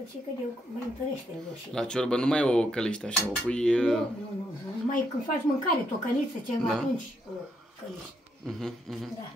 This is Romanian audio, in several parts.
Că ce că eu mai întărește roșii. La ciorbă nu mai o călești așa, o pui... Nu, uh, nu, nu, nu. Numai când faci mâncare, tocăniță, ceva, Da. atunci o căliști. mhm, mhm. Da.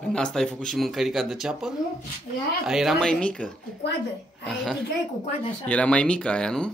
În asta ai făcut și mâncărica de ceapă? Nu? Era aia cu A, era mai coadă. mică. Cu coadă. Aia tigai cu coadă așa. Era mai mică aia, nu?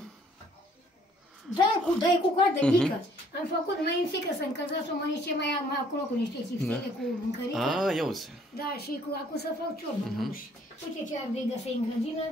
Da, cu, da, e cu coadă Mhm. mică. Am făcut mai în frică să încălzați o măniște mai am acolo cu niște chiftere cu mâncărică. A, ia uzi. Da, și cu, acum să fac ciorbă. Mhm. Uh-huh. Uite ce ardei găsei în grădină,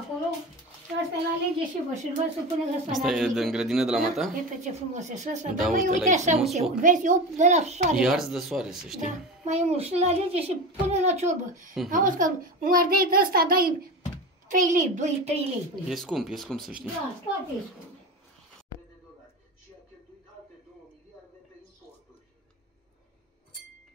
acolo. Și asta la alege și vă și vă să puneți asta Asta la e mică. din grădină de la mata? Uite ce frumos e și ăsta. Da, Da, mai uite, uite la așa, frumos uite. foc. Vezi, eu de la soare. E ars de soare, să știi. Da, mai mult. Și la alege și pune la ciorbă. Mhm. Uh-huh. Auzi că un ardei de ăsta dai 3 lei, 2-3 lei. Păi. E scump, e scump să știi. Da, toate e scump.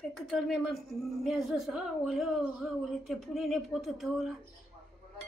Pe câtă lume m-a- mi-a zis, aoleo, aoleo, te pune nepotul tău ăla.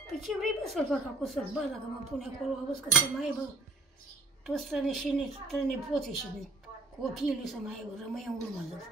Păi ce vrei bă să-l fac acum să-l bă, dacă mă pune acolo, auzi că să mai aibă toți străneșii, strănepoții și copiii lui să mai aibă, rămâie în urmă, zic.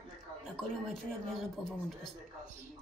Dacă nu mai ține Dumnezeu pe pământul ăsta.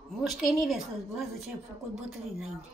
Moștenire să-ți bază ce a făcut bătrânii înainte.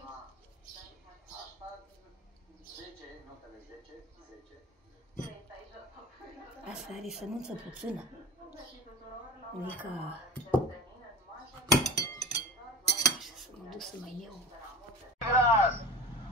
Asta are sămânță puțină. Nu e ca... Așa să mă duc să mai iau. gras,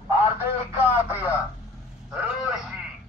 ardei capria, roșii,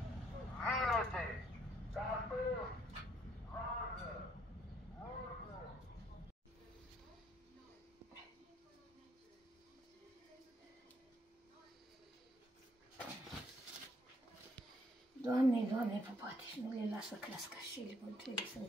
vinete, Doamne, Doamne, popate, și nu le lasă să crească și ele cum trebuie să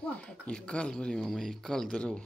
coacă ca E cald, băi, mama, e cald rău.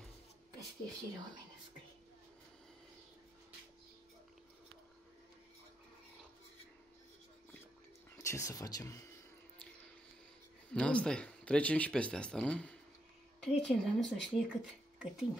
peste firea omenescă. Ce să facem? Asta e. Trecem și peste asta, nu? Trecem, dar nu să știe cât, cât timp.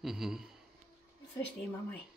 Mhm. Să știe mamai.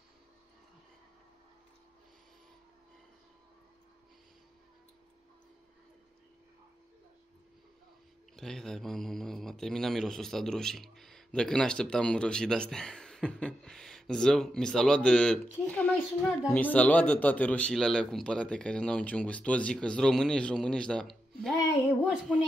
Păi, da, mă, mă, mă, m-a terminat mirosul ăsta de roșii. De când așteptam roșii de-astea. Zău, mi s-a luat de... Ce că mai sunat, dar... Mi bă, s-a luat de toate roșiile alea cumpărate care n-au niciun gust. Toți zic că românești, românești, dar... Da, e o spune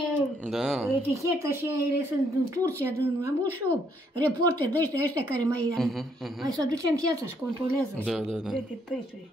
Da. etichetă și ele sunt din Turcia, din, am avut și eu reporte de ăștia, ăștia care mai, Mhm, mai să ducem piața și controlează. Da, și da, da. Vede prețurile.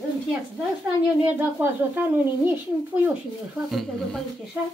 În piață, dar asta nu ne da cu azotan, nu nimic și îmi pui eu și îl fac, uite, după aceea așa,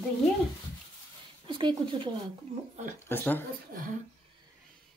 de el, vezi că e cuțitul ăla. cu- ăla, Ăsta? Ăsta, aha.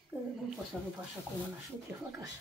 Că Nu pot să rup așa cu mâna și uite, fac așa.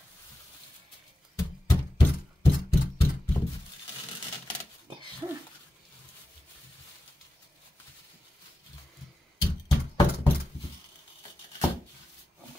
Așa.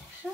Așa.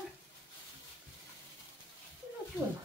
Și la ciorbă.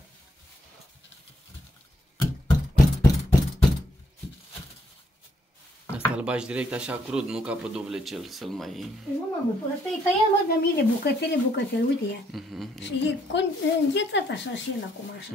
Asta îl bagi direct așa crud, nu ca pe dublecel, să-l mai... Nu mă, bă, ăsta e tăiat, mă, de mine, bucățele, bucățele, uite ea. Mhm, Și e con- înghețat așa și el acum așa.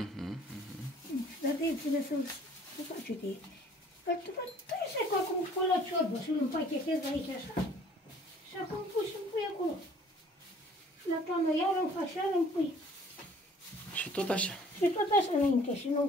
Dar de trebuie să-l să faci, uite. Păi tu mă, tai să cu acum pui la ciorbă și îl împachetezi aici așa. Și acum pui și îmi pui acolo. Și la toamnă iar îmi faci, iar îmi pui. Și tot așa. Și tot așa înainte și nu...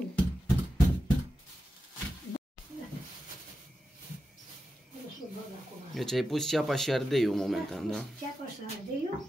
Nu știu, bag acum. Deci ai pus ceapa și ardeiul momentan, da? Ceapa să arde eu,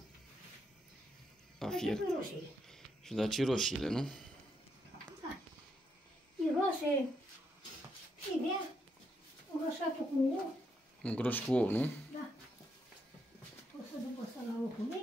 A și fiert. pui roșii. Și da și roșiile, nu? Da. Miroase fidea, îngrășatul cu ou, Un groș cu ou, nu? da. O să duc ăsta la locul lui.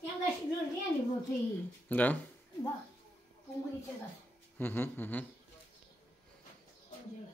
I-am dat și Georgiane vreo trei, Da? da, pungurițe de Mhm, mhm. Ce-am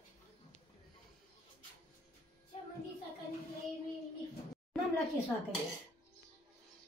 N-am la ce să apelez.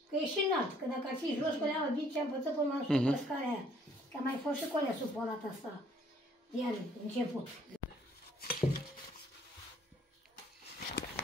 Că e și înalt, că dacă ar fi jos cu alea, ce am învățat până m-am sus pe scara aia. Că am mai fost și cu alea supărată asta. Iar început.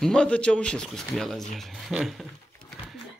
Mă dă Ceaușescu scria la ziar.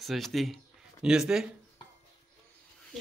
Să știi. Este?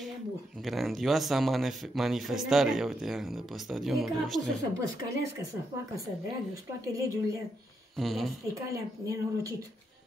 Era bun. Grandioasa manif- manifestare, ia uite, ea, de pe stadionul E de că a pus să Uștren. se păscălească, să facă, să dreagă și toate legiurile Mhm. mm-hmm. le-a stricat, le-a nenorocit.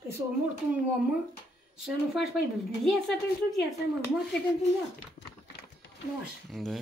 Că să omor cu un om Să nu faci, păi, viața pentru viața, mă, moarte pentru moarte. Nu așa. Da.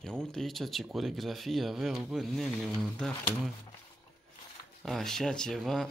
Ia uite aici ce coregrafie aveau, bă, nene, mă, dată, mă. Așa ceva.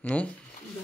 Nu? Da.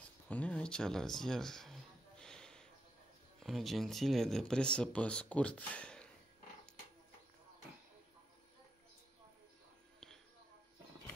Spune aici la ziar agențiile de presă pe scurt.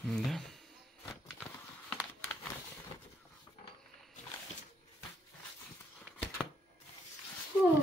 Da. Oh,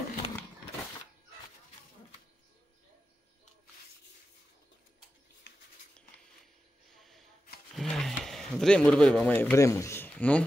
Vremuri, băi, mama, e vremuri, nu?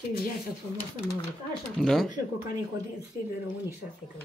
ce viață frumoasă am avut. Așa, Da? cu și cu care cu de românii să că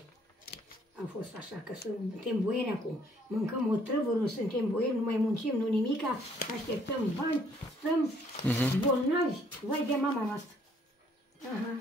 am fost așa, că suntem boieri acum. Mâncăm o trăvără, suntem boieri, nu mai muncim, nu nimica, așteptăm bani, stăm bolnavi. Vai de mama noastră. Aha.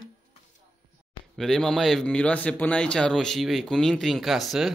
Vedei, mama, e miroase până aici a roșii, vei, cum intri în casă,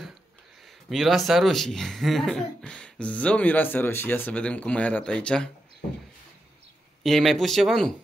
miroase a roșii. Zău miroase a roșii, ia să vedem cum mai arată aici. I-ai mai pus ceva, nu? Nu.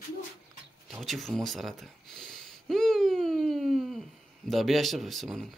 Uite ce frumos arată. Mm. Da, abia aștept să mănânc.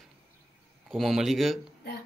Cu o mămăligă? Da.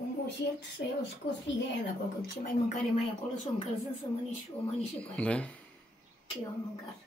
Un bușet să iau scos figa aia de acolo, că ce mai mâncare mai e acolo, să o încălzăm să mănânci, o mănânci și cu aia. Da? Că eu am mâncat.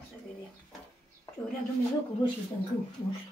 O să vedem. Ce vrea Dumnezeu cu roșii din câmp, nu știu.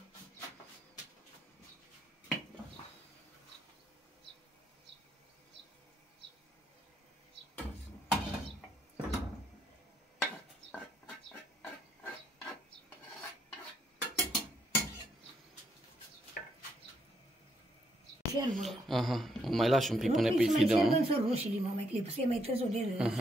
Fierbă. Aha, o mai lași un pic până Nu, pui păi să fideaua, mai nu? fierb însă roșiile, mă, mai clip, să mai tăză de râs.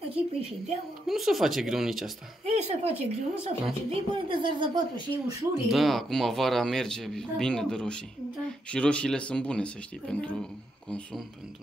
Dar ce pui fideaua? Nu se face greu nici asta. Ei, se face greu, nu se face. De-i până de zarzăpatul și e ușor. e- Da, acum vara merge bine de roșii. Da. Și roșiile sunt bune, să știi, pentru consum, pentru...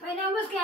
Păi ne-am văzut că,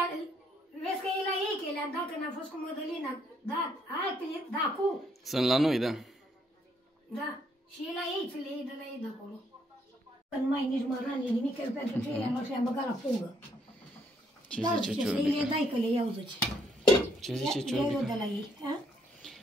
vezi că e la ei, că le-am dat când am fost cu Mădălina. Da, altele, da, cu, Sunt la noi, da. da. Și e la ei, ți le iei de la ei de acolo. Că nu mai e nici mărani, nimic, că pentru ce le-am luat și le-am băgat la fungă. Ce da, zice zice, să îi le ciorbica? dai că le iau, zice. Ce zice Ia- iau eu de ciorbica? la ei, da?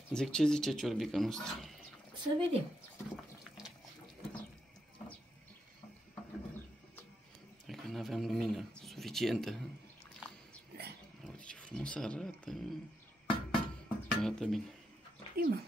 Zic, ce zice ciorbica noastră? Să vedem. Hai că nu aveam lumină suficientă. Uite ce frumos arată. Arată bine. Bine, mă,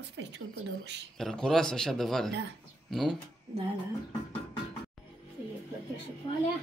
asta e ciorbă de roșii. Răcoroasă așa de vară. Da. Nu? Da, da. Să le plătești și pe alea.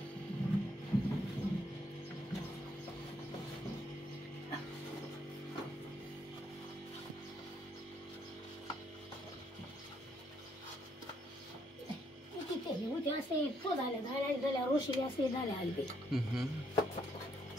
Uite, Tele, uite, asta e tot alea, dar alea de alea roșiile, astea e de alea albe. Mhm.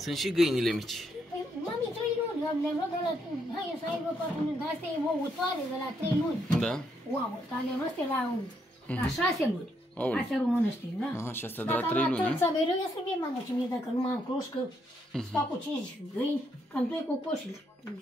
Sunt și găinile mici. Păi, mami, trei luni, le-am le-am luat de la, hai să aibă patru luni, dar astea e ouătoare de la trei luni. Da? Wow, dar le-am astea la, la șase luni. Aoleu. Astea românești, da? Aha, și astea de la Dacă trei am luni, atunța mereu, ia să vedem, mamă, ce mi dacă nu m-am croș, că stau cu cinci găini, cam doi cocoși.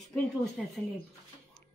Și pentru ăstea să le...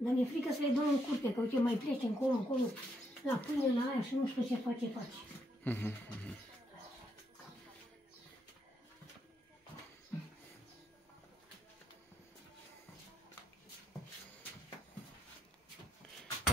Dar mi-e frică să le dăm în curte, că uite, mai plece încolo, încolo, la pâine, la aia și nu știu ce face, face.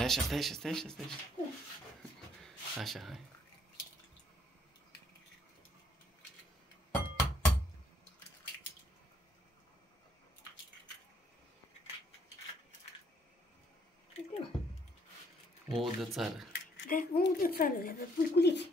Stai așa, stai așa, stai așa, stai așa. Așa, hai. Uite, O de țară. Da, o de țară, de pulculițe.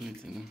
Uite, nu?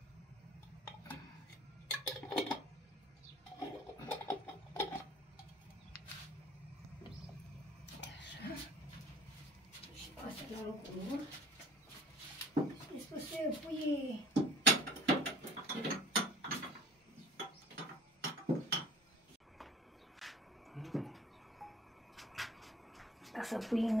să pui în...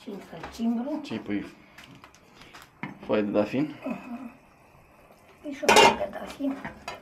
și în cimbru. Ce pui? Foaie de dafin? Uh-huh. Pui și o de dafin. Uh-huh.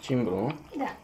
Cimbru? Da.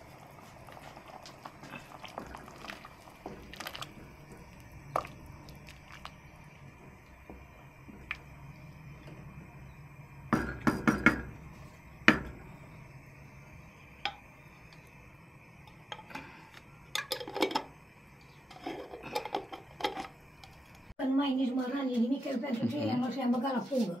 Nici mărani, nimic, el pentru ce ea nu și-a băgat la fungă.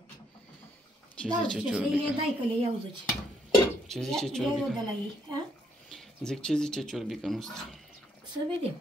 Ce da, zice zice, să îi le ciorbica? dai că le iau, zice. Ce zice Ia- ia-i ciorbica? de la ei, a? Zic, ce zice ciorbica noastră? Să vedem.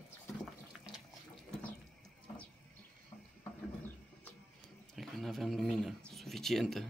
Hai că nu aveam lumină suficientă.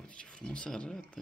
Uite ce frumos arată.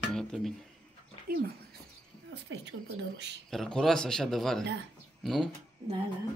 Arată bine. Bine, mă. Asta e ciorpă de roșii. Răcoroasă așa de vară. Da, Nu? da, da.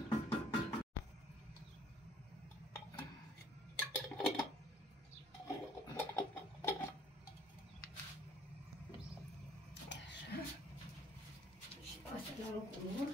Și asta la locul lor.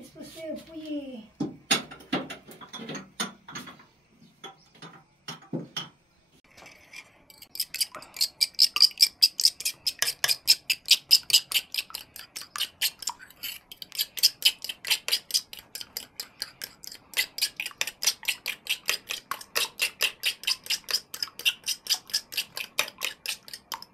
Este să pui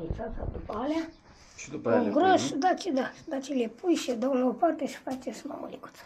conițata după alea. Și după aia Un le gros, pui, nu? da, ce da, da, ce le pui și dau la o parte și faceți mamălicuță.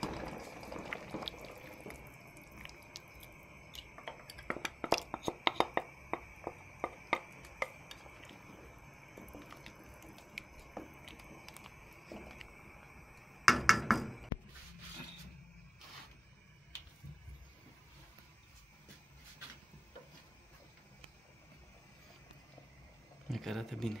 Că arată bine.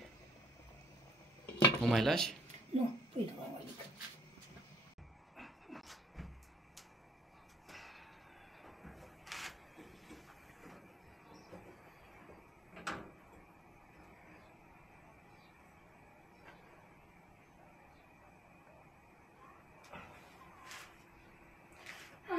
O mai lași? Nu, pui de mamălică.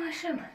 Așa, mă.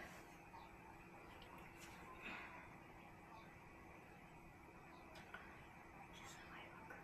Ce să mai fac?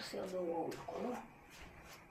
Mă duc să iau două ouă acolo.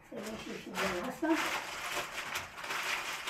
Să văd și și de asta.